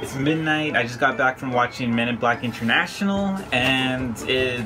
It's midnight. I just got back from watching Men in Black International, and it.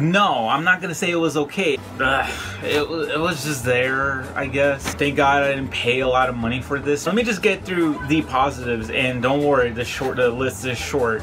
No, I'm not gonna say it was okay. Ugh, it, was- it was just there, I guess. Thank God I didn't pay a lot of money for this. Let me just get through the positives, and don't worry, the short the list is short.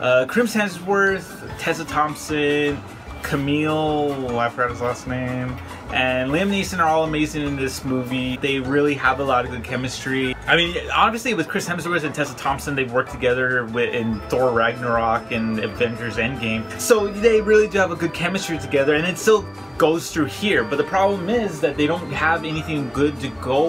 Uh, Chris Hemsworth, Tessa Thompson, Camille, I forgot his last name, and Liam Neeson are all amazing in this movie. They really have a lot of good chemistry. I mean, obviously with Chris Hemsworth and Tessa Thompson, they've worked together with, in Thor Ragnarok and Avengers Endgame. So they really do have a good chemistry together, and it still goes through here. But the problem is that they don't have anything good to go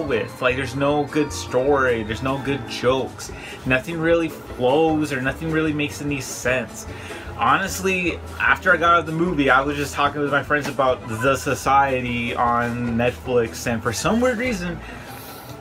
with. Like, there's no good story, there's no good jokes. Nothing really flows, or nothing really makes any sense honestly, after I got out of the movie, I was just talking with my friends about The Society on Netflix, and for some weird reason,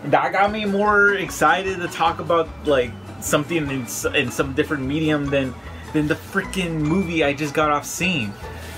that got me more excited to talk about like something in, in some different medium than than the freaking movie I just got off seeing.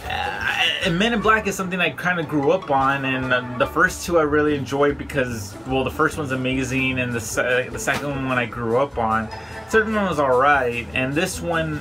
Uh, and Men in Black is something I kind of grew up on, and uh, the first two I really enjoyed because, well, the first one's amazing, and the se- the second one when I grew up on. The Third one was alright, and this one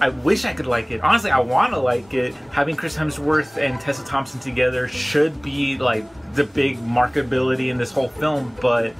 I wish I could like it. Honestly, I want to like it. Having Chris Hemsworth and Tessa Thompson together should be like the big marketability in this whole film, but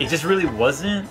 it just really wasn't.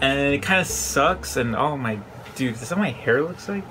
And it kind of sucks. And oh my, dude, is that what my hair looks like?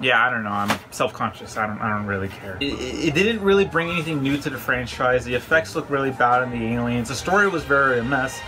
Yeah, I don't know. I'm self-conscious. I don't. I don't really care. It, it, it didn't really bring anything new to the franchise. The effects look really bad on the aliens. The story was very a mess.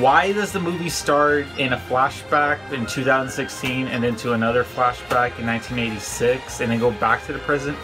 Why does the movie start in a flashback in 2016 and then to another flashback in 1986 and then go back to the present?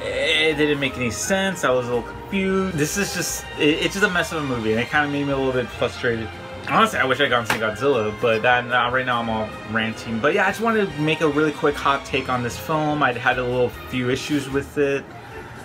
It didn't make any sense. I was a little confused. This is just, it, it's just a mess of a movie and it kind of made me a little bit frustrated. Honestly, I wish I to see Godzilla, but that, uh, right now I'm all ranting. But yeah, I just wanted to make a really quick hot take on this film. I'd had a little few issues with it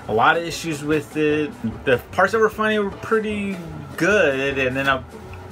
a lot of issues with it. The parts that were funny were pretty good, and then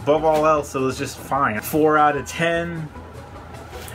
above all else, it was just fine. Four out of ten.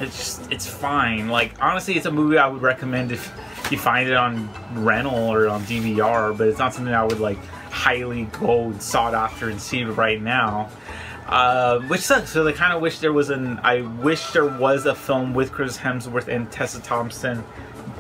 It's just it's fine. Like honestly, it's a movie I would recommend if you find it on rental or on DVR, but it's not something I would like highly go and sought after and see right now. Uh, which sucks. So I kind of wish there was an. I wish there was a film with Chris Hemsworth and Tessa Thompson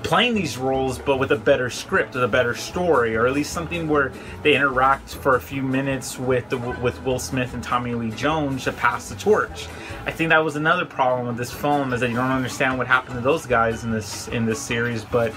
playing these roles, but with a better script, with a better story, or at least something where they interact for a few minutes with the with Will Smith and Tommy Lee Jones to pass the torch. I think that was another problem with this film is that you don't understand what happened to those guys in this in this series, but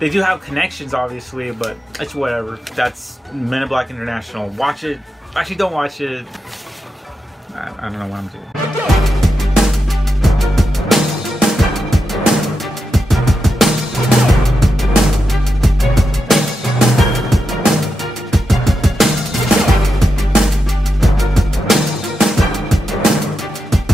they do have connections, obviously. But it's whatever. That's Men in Black International. Watch it. Actually, don't watch it. I, I don't know what I'm doing.